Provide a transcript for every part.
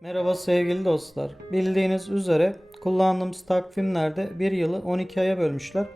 Merhaba sevgili dostlar. Bildiğiniz üzere kullandığımız takvimlerde bir yılı 12 aya bölmüşler.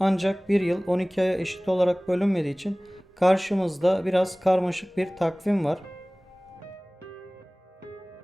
Ancak bir yıl 12 aya eşit olarak bölünmediği için karşımızda biraz karmaşık bir takvim var.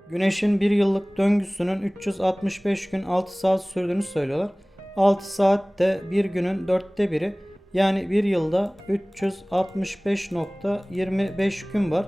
Güneşin bir yıllık döngüsünün 365 gün 6 saat sürdüğünü söylüyorlar. 6 saat de bir günün dörtte biri. Yani bir yılda 365.25 gün var.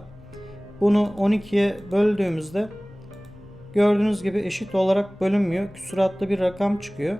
Bunu 12'ye böldüğümüzde gördüğünüz gibi eşit olarak bölünmüyor. Küsuratlı bir rakam çıkıyor.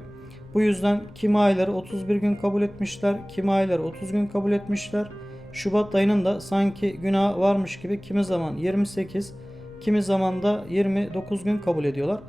Bu yüzden kimi ayları 31 gün kabul etmişler, kimi ayları 30 gün kabul etmişler. Şubat ayının da sanki günah varmış gibi kimi zaman 28, kimi zaman da 29 gün kabul ediyorlar.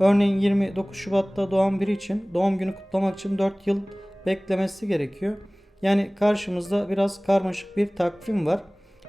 Örneğin 29 Şubat'ta doğan biri için doğum günü kutlamak için 4 yıl beklemesi gerekiyor. Yani karşımızda biraz karmaşık bir takvim var.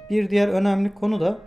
Bir diğer önemli konu da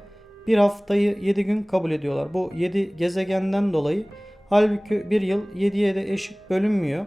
bir haftayı 7 gün kabul ediyorlar. Bu 7 gezegenden dolayı halbuki bir yıl 7'ye de eşit bölünmüyor.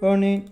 Örneğin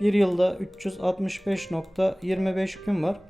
bir yılda 365.25 gün var.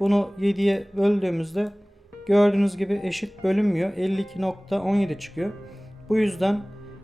Bunu 7'ye böldüğümüzde gördüğünüz gibi eşit bölünmüyor. 52.17 çıkıyor. Bu yüzden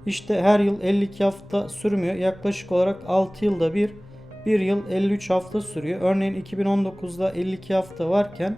işte her yıl 52 hafta sürmüyor. Yaklaşık olarak 6 yılda bir bir yıl 53 hafta sürüyor. Örneğin 2019'da 52 hafta varken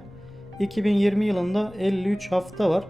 2020 yılında 53 hafta var.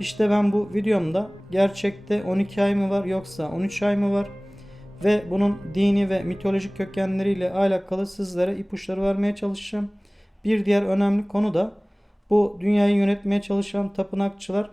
İşte ben bu videomda gerçekte 12 ay mı var yoksa 13 ay mı var ve bunun dini ve mitolojik kökenleriyle alakalı sizlere ipuçları vermeye çalışacağım. Bir diğer önemli konu da bu dünyayı yönetmeye çalışan tapınakçılar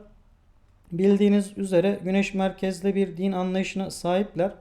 bildiğiniz üzere güneş merkezli bir din anlayışına sahipler.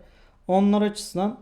Onlar açısından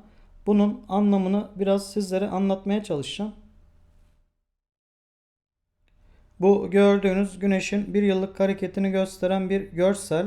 bunun anlamını biraz sizlere anlatmaya çalışacağım. Bu gördüğünüz güneşin bir yıllık hareketini gösteren bir görsel.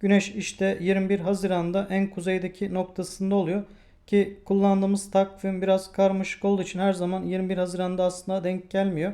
Güneş işte 21 Haziran'da en kuzeydeki noktasında oluyor. Ki kullandığımız takvim biraz karmaşık olduğu için her zaman 21 Haziran'da aslında denk gelmiyor.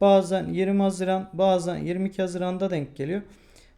Bazen 20 Haziran bazen 22 Haziran'da denk geliyor.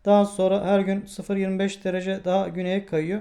Daha sonra her gün 0.25 derece daha güneye kayıyor.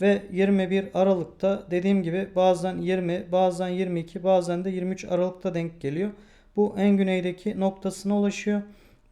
Ve 21 Aralık'ta dediğim gibi bazen 20 bazen 22 bazen de 23 Aralık'ta denk geliyor. Bu en güneydeki noktasına ulaşıyor.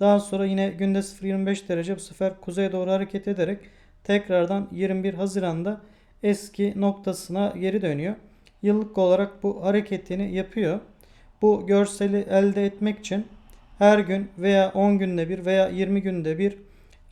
Daha sonra yine günde 0.25 derece bu sefer kuzeye doğru hareket ederek tekrardan 21 Haziran'da eski noktasına geri dönüyor. Yıllık olarak bu hareketini yapıyor. Bu görseli elde etmek için her gün veya 10 günde bir veya 20 günde bir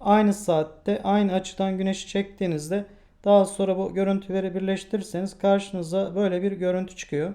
aynı saatte aynı açıdan güneşi çektiğinizde daha sonra bu görüntüleri birleştirirseniz karşınıza böyle bir görüntü çıkıyor.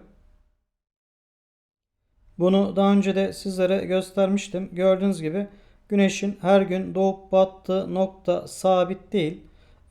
Bunu daha önce de sizlere göstermiştim. Gördüğünüz gibi güneşin her gün doğup battığı nokta sabit değil.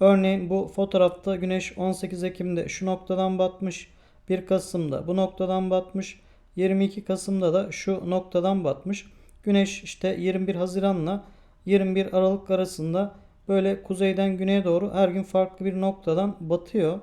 Örneğin bu fotoğrafta güneş 18 Ekim'de şu noktadan batmış. 1 Kasım'da bu noktadan batmış. 22 Kasım'da da şu noktadan batmış. Güneş işte 21 Haziran'la 21 Aralık arasında böyle kuzeyden güneye doğru her gün farklı bir noktadan batıyor.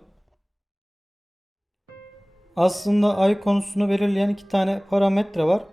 Aslında ay konusunu belirleyen iki tane parametre var.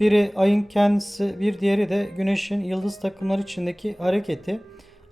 Biri ayın kendisi, bir diğeri de güneşin yıldız takımları içindeki hareketi.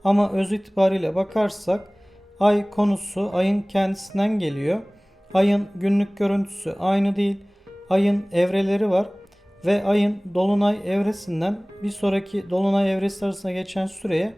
Ama öz itibariyle bakarsak ay konusu ayın kendisinden geliyor. Ayın günlük görüntüsü aynı değil. Ayın evreleri var ve ayın dolunay evresinden bir sonraki dolunay evresi arasında geçen süreye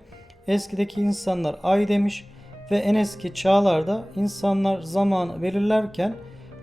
eskideki insanlar ay demiş ve en eski çağlarda insanlar zamanı belirlerken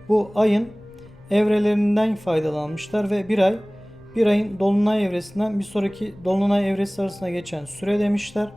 bu ayın evrelerinden faydalanmışlar ve bir ay bir ayın dolunay evresinden bir sonraki dolunay evresi arasında geçen süre demişler.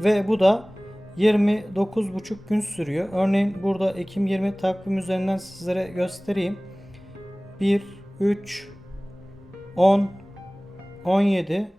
Ve bu da 29,5 gün sürüyor. Örneğin burada Ekim 20 takvim üzerinden sizlere göstereyim. 1, 3, 10, 17,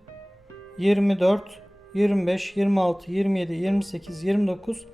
24, 25, 26, 27, 28, 29,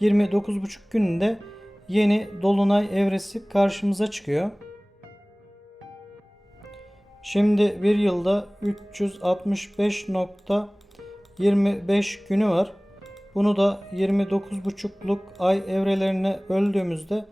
29,5 gününde yeni dolunay evresi karşımıza çıkıyor. Şimdi bir yılda 365.25 günü var. Bunu da 29,5'luk ay evrelerine böldüğümüzde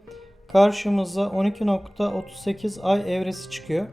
karşımıza 12.38 ay evresi çıkıyor.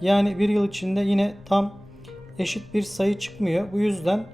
Yani bir yıl içinde yine tam eşit bir sayı çıkmıyor. Bu yüzden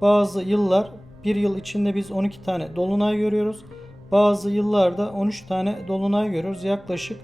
bazı yıllar bir yıl içinde biz 12 tane dolunay görüyoruz. Bazı yıllarda 13 tane dolunay görüyoruz. Yaklaşık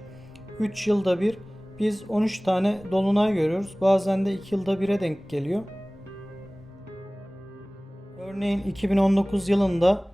3 yılda bir biz 13 tane dolunay görüyoruz. Bazen de 2 yılda bire denk geliyor. Örneğin 2019 yılında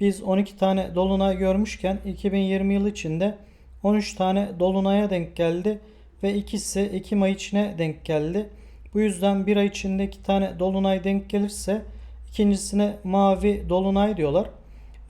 biz 12 tane dolunay görmüşken 2020 yılı içinde 13 tane dolunaya denk geldi ve ikisi Ekim ayı içine denk geldi. Bu yüzden bir ay içinde iki tane dolunay denk gelirse ikincisine mavi dolunay diyorlar.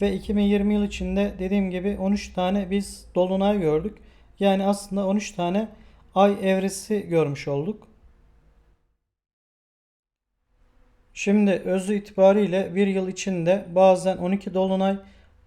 Ve 2020 yıl içinde dediğim gibi 13 tane biz dolunay gördük. Yani aslında 13 tane ay evresi görmüş olduk. Şimdi özü itibariyle bir yıl içinde bazen 12 dolunay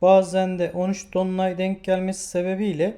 bazen de 13 dolunay denk gelmesi sebebiyle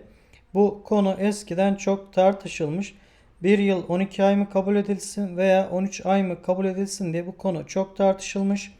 bu konu eskiden çok tartışılmış. Bir yıl 12 ay mı kabul edilsin veya 13 ay mı kabul edilsin diye bu konu çok tartışılmış.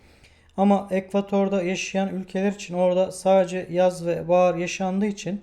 Ama ekvatorda yaşayan ülkeler için orada sadece yaz ve bahar yaşandığı için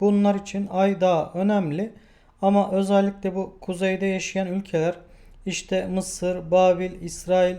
bunlar için ay daha önemli. Ama özellikle bu kuzeyde yaşayan ülkeler işte Mısır, Babil, İsrail,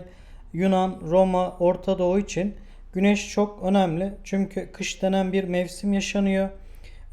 Yunan, Roma, Orta Doğu için güneş çok önemli. Çünkü kış denen bir mevsim yaşanıyor.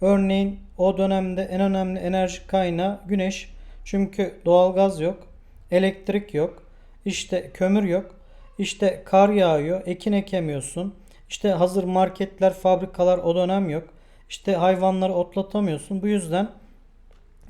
Örneğin o dönemde en önemli enerji kaynağı güneş. Çünkü doğalgaz yok, elektrik yok, işte kömür yok, işte kar yağıyor, ekin ekemiyorsun. İşte hazır marketler, fabrikalar o dönem yok. İşte hayvanları otlatamıyorsun. Bu yüzden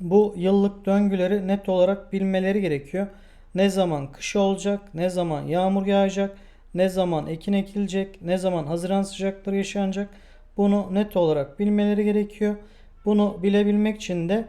bu yıllık döngüleri net olarak bilmeleri gerekiyor. Ne zaman kış olacak, ne zaman yağmur yağacak, ne zaman ekin ekilecek, ne zaman haziran sıcakları yaşanacak. Bunu net olarak bilmeleri gerekiyor. Bunu bilebilmek için de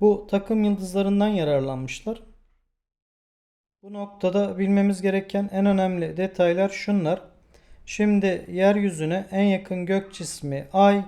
bu takım yıldızlarından yararlanmışlar. Bu noktada bilmemiz gereken en önemli detaylar şunlar. Şimdi yeryüzüne en yakın gök cismi Ay,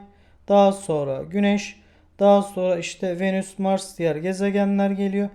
daha sonra Güneş, daha sonra işte Venüs, Mars diğer gezegenler geliyor.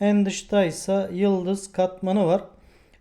En dışta ise yıldız katmanı var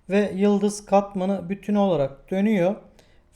ve yıldız katmanı bütün olarak dönüyor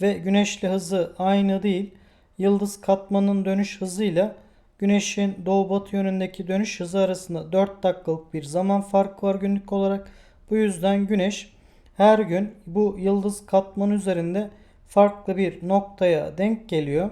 ve güneşli hızı aynı değil. Yıldız katmanının dönüş hızıyla güneşin doğu batı yönündeki dönüş hızı arasında 4 dakikalık bir zaman farkı var günlük olarak. Bu yüzden güneş her gün bu yıldız katmanı üzerinde farklı bir noktaya denk geliyor.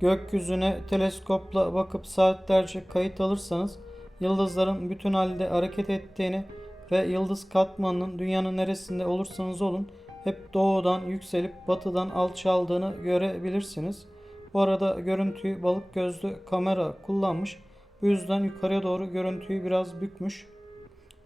Gökyüzüne teleskopla bakıp saatlerce kayıt alırsanız yıldızların bütün halde hareket ettiğini ve yıldız katmanının dünyanın neresinde olursanız olun hep doğudan yükselip batıdan alçaldığını görebilirsiniz. Bu arada görüntüyü balık gözlü kamera kullanmış. Bu yüzden yukarıya doğru görüntüyü biraz bükmüş.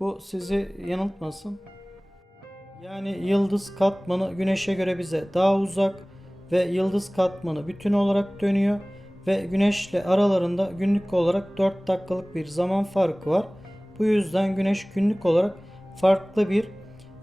Bu sizi yanıltmasın. Yani yıldız katmanı güneşe göre bize daha uzak ve yıldız katmanı bütün olarak dönüyor ve güneşle aralarında günlük olarak 4 dakikalık bir zaman farkı var. Bu yüzden güneş günlük olarak farklı bir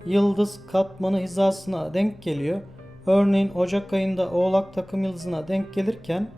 yıldız katmanı hizasına denk geliyor. Örneğin Ocak ayında Oğlak takım yıldızına denk gelirken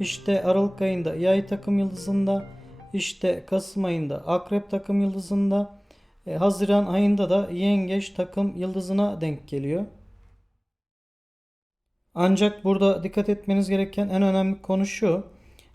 işte Aralık ayında Yay takım yıldızında, işte Kasım ayında Akrep takım yıldızında, e, Haziran ayında da Yengeç takım yıldızına denk geliyor. Ancak burada dikkat etmeniz gereken en önemli konu şu.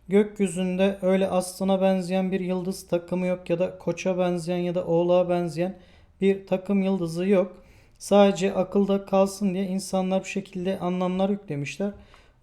Gökyüzünde öyle aslana benzeyen bir yıldız takımı yok ya da koça benzeyen ya da oğlağa benzeyen bir takım yıldızı yok. Sadece akılda kalsın diye insanlar bu şekilde anlamlar yüklemişler.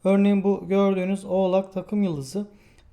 Örneğin bu gördüğünüz oğlak takım yıldızı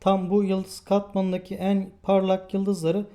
tam bu yıldız katmanındaki en parlak yıldızları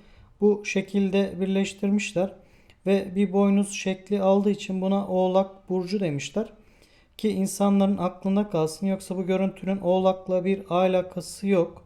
bu şekilde birleştirmişler ve bir boynuz şekli aldığı için buna oğlak burcu demişler ki insanların aklında kalsın yoksa bu görüntünün oğlakla bir alakası yok.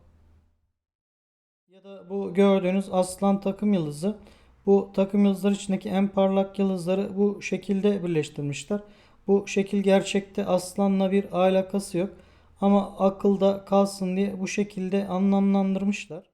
Ya da bu gördüğünüz aslan takım yıldızı bu takım yıldızları içindeki en parlak yıldızları bu şekilde birleştirmişler. Bu şekil gerçekte aslanla bir alakası yok. Ama akılda kalsın diye bu şekilde anlamlandırmışlar.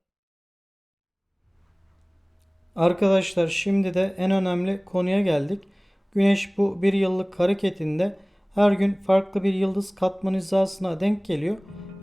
Arkadaşlar şimdi de en önemli konuya geldik. Güneş bu bir yıllık hareketinde her gün farklı bir yıldız katman hizasına denk geliyor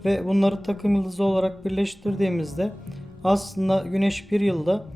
ve bunları takım yıldızı olarak birleştirdiğimizde aslında Güneş bir yılda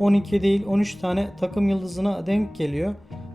12 değil 13 tane takım yıldızına denk geliyor.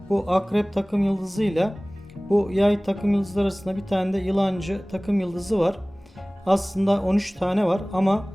Bu akrep takım yıldızıyla bu yay takım yıldızı arasında bir tane de yılancı takım yıldızı var. Aslında 13 tane var ama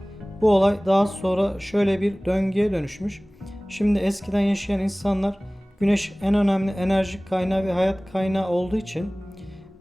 bu olay daha sonra şöyle bir döngüye dönüşmüş. Şimdi eskiden yaşayan insanlar güneş en önemli enerji kaynağı ve hayat kaynağı olduğu için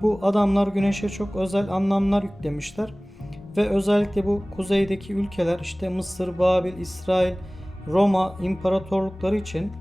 bu adamlar güneşe çok özel anlamlar yüklemişler. Ve özellikle bu kuzeydeki ülkeler işte Mısır, Babil, İsrail, Roma imparatorlukları için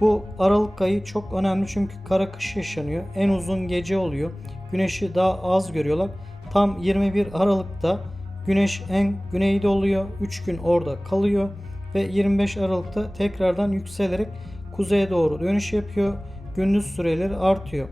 Bu Aralık ayı çok önemli çünkü kara kış yaşanıyor. En uzun gece oluyor. Güneşi daha az görüyorlar. Tam 21 Aralık'ta güneş en güneyde oluyor. 3 gün orada kalıyor ve 25 Aralık'ta tekrardan yükselerek kuzeye doğru dönüş yapıyor. Gündüz süreleri artıyor.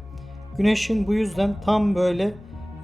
Güneşin bu yüzden tam böyle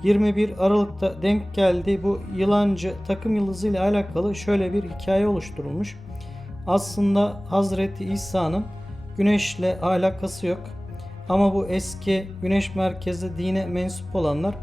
21 Aralık'ta denk geldiği bu yılancı takım yıldızı ile alakalı şöyle bir hikaye oluşturulmuş. Aslında Hazreti İsa'nın güneşle alakası yok. Ama bu eski güneş merkezli dine mensup olanlar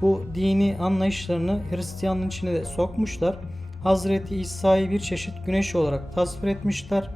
bu dini anlayışlarını Hristiyanlığın içine de sokmuşlar. Hazreti İsa'yı bir çeşit güneş olarak tasvir etmişler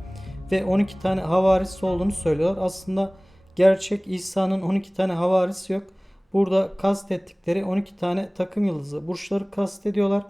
ve 12 tane havarisi olduğunu söylüyorlar. Aslında gerçek İsa'nın 12 tane havarisi yok. Burada kastettikleri 12 tane takım yıldızı, burçları kastediyorlar.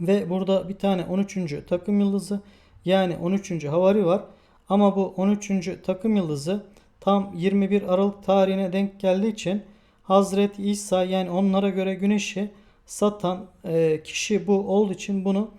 Ve burada bir tane 13. takım yıldızı yani 13. havari var. Ama bu 13. takım yıldızı tam 21 Aralık tarihine denk geldiği için Hazreti İsa yani onlara göre güneşi satan e, kişi bu olduğu için bunu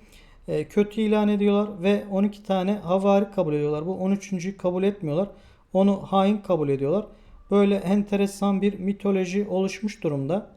e, kötü ilan ediyorlar ve 12 tane havari kabul ediyorlar. Bu 13.'yü kabul etmiyorlar. Onu hain kabul ediyorlar. Böyle enteresan bir mitoloji oluşmuş durumda.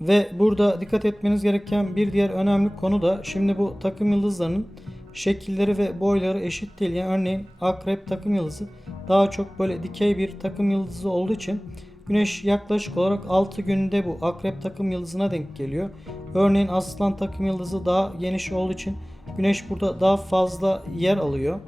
Ve burada dikkat etmeniz gereken bir diğer önemli konu da şimdi bu takım yıldızlarının şekilleri ve boyları eşit değil. Yani örneğin akrep takım yıldızı daha çok böyle dikey bir takım yıldızı olduğu için Güneş yaklaşık olarak 6 günde bu akrep takım yıldızına denk geliyor. Örneğin aslan takım yıldızı daha geniş olduğu için Güneş burada daha fazla yer alıyor.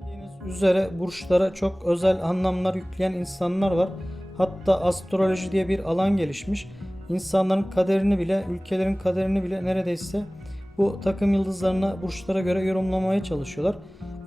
Bildiğiniz üzere burçlara çok özel anlamlar yükleyen insanlar var. Hatta astroloji diye bir alan gelişmiş. İnsanların kaderini bile, ülkelerin kaderini bile neredeyse bu takım yıldızlarına, burçlara göre yorumlamaya çalışıyorlar.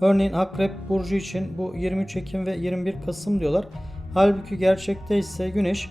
Örneğin Akrep burcu için bu 23 Ekim ve 21 Kasım diyorlar. Halbuki gerçekte ise Güneş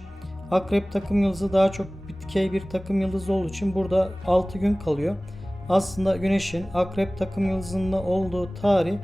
Akrep takım yıldızı daha çok dikey bir takım yıldızı olduğu için burada 6 gün kalıyor. Aslında Güneş'in Akrep takım yıldızında olduğu tarih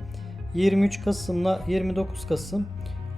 23 Kasım'la 29 Kasım,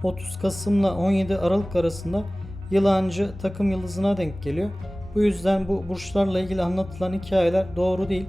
30 Kasım'la 17 Aralık arasında yılancı takım yıldızına denk geliyor. Bu yüzden bu burçlarla ilgili anlatılan hikayeler doğru değil.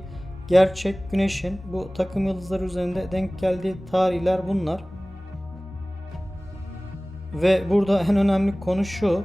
Gerçek Güneş'in bu takım yıldızları üzerinde denk geldiği tarihler bunlar. Ve burada en önemli konu şu.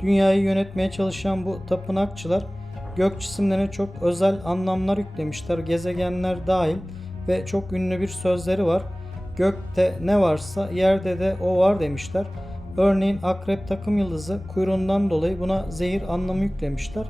Dünyayı yönetmeye çalışan bu tapınakçılar gök cisimlerine çok özel anlamlar yüklemişler. Gezegenler dahil ve çok ünlü bir sözleri var. Gökte ne varsa yerde de o var demişler. Örneğin akrep takım yıldızı kuyruğundan dolayı buna zehir anlamı yüklemişler.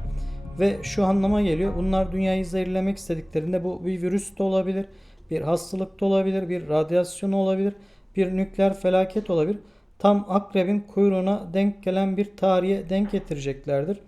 Ve şu anlama geliyor. Bunlar dünyayı zehirlemek istediklerinde bu bir virüs de olabilir, bir hastalık da olabilir, bir radyasyon olabilir, bir nükleer felaket olabilir. Tam akrebin kuyruğuna denk gelen bir tarihe denk getireceklerdir.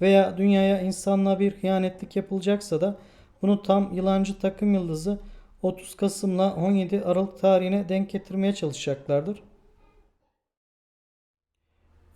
Veya dünyaya insanlığa bir hıyanetlik yapılacaksa da bunu tam yılancı takım yıldızı 30 Kasım'la 17 Aralık tarihine denk getirmeye çalışacaklardır.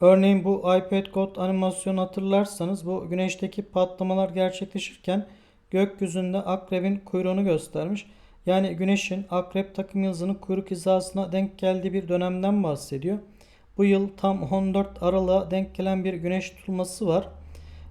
Örneğin bu iPad kod animasyonu hatırlarsanız bu güneşteki patlamalar gerçekleşirken gökyüzünde akrebin kuyruğunu göstermiş. Yani güneşin akrep takım yıldızının kuyruk hizasına denk geldiği bir dönemden bahsediyor. Bu yıl tam 14 Aralık'a denk gelen bir güneş tutulması var.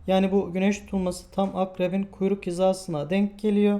Yani bu güneş tutulması tam akrebin kuyruk hizasına denk geliyor.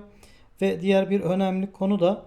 Ve diğer bir önemli konu da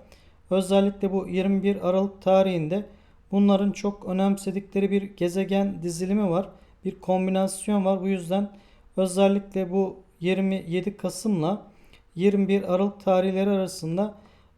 özellikle bu 21 Aralık tarihinde bunların çok önemsedikleri bir gezegen dizilimi var. Bir kombinasyon var. Bu yüzden özellikle bu 27 Kasım'la 21 Aralık tarihleri arasında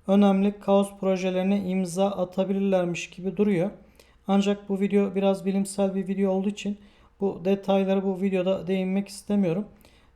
önemli kaos projelerine imza atabilirlermiş gibi duruyor. Ancak bu video biraz bilimsel bir video olduğu için bu detayları bu videoda değinmek istemiyorum.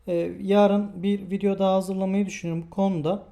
Ee, yarın bir video daha hazırlamayı düşünüyorum bu konuda.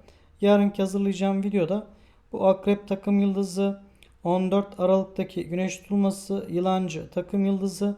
Yarınki hazırlayacağım videoda bu akrep takım yıldızı, 14 Aralık'taki güneş tutulması, yılancı takım yıldızı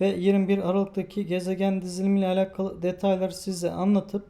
ve 21 Aralık'taki gezegen dizilimi ile alakalı detayları size anlatıp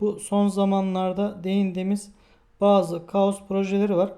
bu son zamanlarda değindiğimiz bazı kaos projeleri var.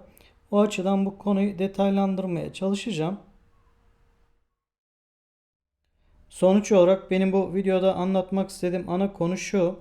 O açıdan bu konuyu detaylandırmaya çalışacağım. Sonuç olarak benim bu videoda anlatmak istediğim ana konu şu.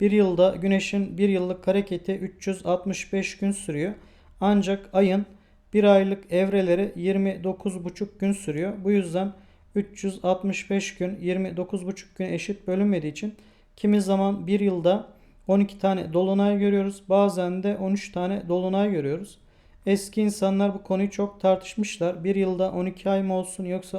Bir yılda güneşin bir yıllık hareketi 365 gün sürüyor. Ancak ayın bir aylık evreleri 29,5 gün sürüyor. Bu yüzden 365 gün 29,5 gün eşit bölünmediği için kimi zaman bir yılda 12 tane dolunay görüyoruz. Bazen de 13 tane dolunay görüyoruz. Eski insanlar bu konuyu çok tartışmışlar. Bir yılda 12 ay mı olsun yoksa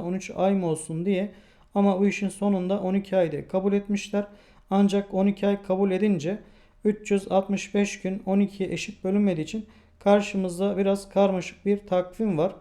13 ay mı olsun diye. Ama bu işin sonunda 12 ay diye kabul etmişler. Ancak 12 ay kabul edince 365 gün 12'ye eşit bölünmediği için karşımızda biraz karmaşık bir takvim var.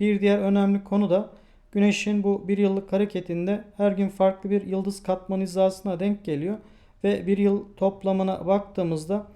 Bir diğer önemli konu da Güneşin bu bir yıllık hareketinde her gün farklı bir yıldız katman hizasına denk geliyor. Ve bir yıl toplamına baktığımızda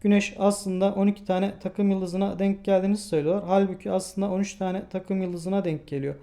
Güneş aslında 12 tane takım yıldızına denk geldiğini söylüyorlar. Halbuki aslında 13 tane takım yıldızına denk geliyor.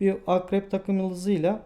Bir akrep takım yıldızıyla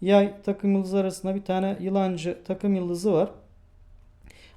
yay takım yıldızı arasında bir tane yılancı takım yıldızı var.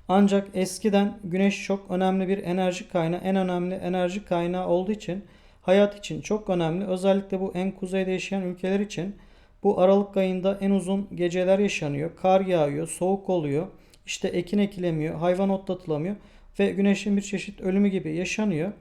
Ancak eskiden güneş çok önemli bir enerji kaynağı, en önemli enerji kaynağı olduğu için hayat için çok önemli. Özellikle bu en kuzeyde yaşayan ülkeler için bu Aralık ayında en uzun geceler yaşanıyor. Kar yağıyor, soğuk oluyor. İşte ekin ekilemiyor, hayvan otlatılamıyor ve güneşin bir çeşit ölümü gibi yaşanıyor.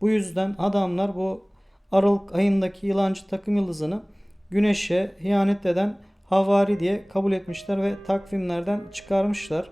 Bu yüzden adamlar bu Aralık ayındaki yılancı takım yıldızını güneşe ihanet eden havari diye kabul etmişler ve takvimlerden çıkarmışlar.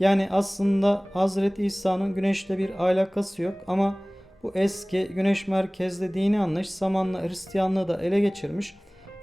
Yani aslında Hazreti İsa'nın güneşle bir alakası yok ama bu eski güneş merkezli dini anlayış zamanla Hristiyanlığı da ele geçirmiş.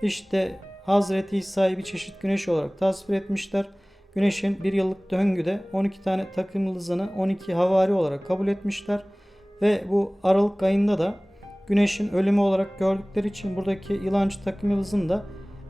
İşte Hazreti İsa'yı bir çeşit güneş olarak tasvir etmişler. Güneşin bir yıllık döngüde 12 tane takım yıldızını 12 havari olarak kabul etmişler. Ve bu Aralık ayında da güneşin ölümü olarak gördükleri için buradaki yılancı takım yıldızını da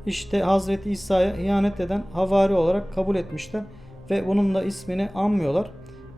işte Hazreti İsa'ya ihanet eden havari olarak kabul etmişler. Ve bunun da ismini anmıyorlar.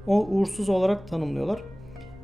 O uğursuz olarak tanımlıyorlar.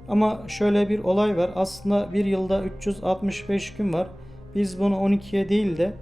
Ama şöyle bir olay var. Aslında bir yılda 365 gün var. Biz bunu 12'ye değil de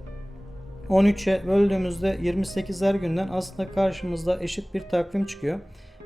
13'e böldüğümüzde 28'er günden aslında karşımızda eşit bir takvim çıkıyor.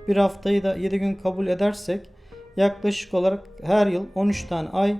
Bir haftayı da 7 gün kabul edersek yaklaşık olarak her yıl 13 tane ay,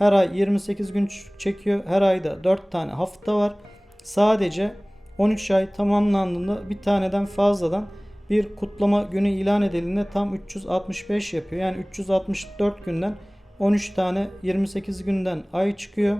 her ay 28 gün çekiyor. Her ayda 4 tane hafta var. Sadece 13 ay tamamlandığında bir taneden fazladan bir kutlama günü ilan edildiğinde tam 365 yapıyor. Yani 364 günden 13 tane 28 günden ay çıkıyor.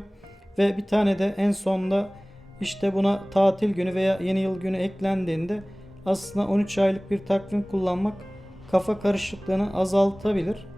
Ve bir tane de en sonda işte buna tatil günü veya yeni yıl günü eklendiğinde aslında 13 aylık bir takvim kullanmak kafa karışıklığını azaltabilir.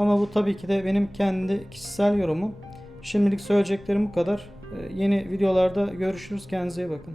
Ama bu tabii ki de benim kendi kişisel yorumum. Şimdilik söyleyeceklerim bu kadar. Ee, Yeni videolarda görüşürüz. Kendinize iyi bakın.